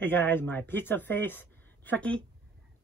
Hey guys, my pizza face Chucky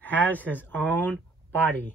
has his own body.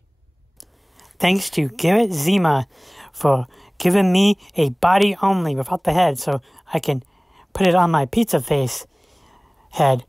Thanks to Garrett Zima for giving me a body only without the head so I can put it on my pizza face head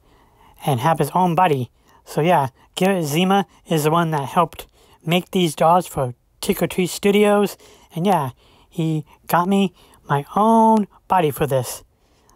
and have his own body. So yeah, Garrett Zima is the one that helped make these dolls for Trick or Treat Studios. And yeah, he got me my own body for this.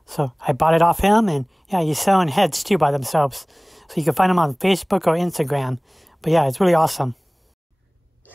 So I bought it off him, and yeah, he's selling heads too by themselves. So you can find them on Facebook or Instagram. But yeah, it's really awesome.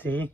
See?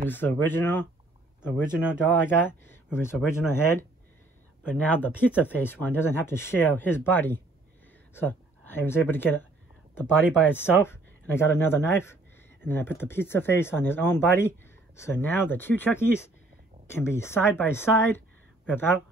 Here's the original, the original doll I got with his original head. But now the pizza face one doesn't have to share his body. So I was able to get the body by itself, and I got another knife, and then I put the pizza face on his own body. So now the two Chuckies can be side by side without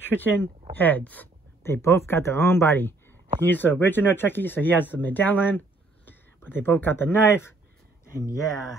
switching heads. They both got their own body. He's the original Chucky, so he has the medallion. But they both got the knife. And yeah,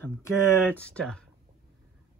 some good stuff.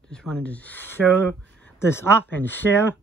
Just wanted to show this off and share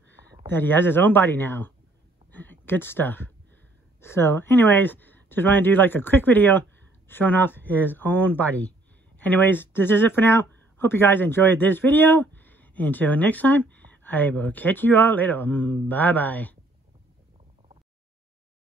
that he has his own body now. Good stuff. So anyways, just want to do like a quick video showing off his own body. Anyways, this is it for now. Hope you guys enjoyed this video. Until next time, I will catch you all later. Bye-bye.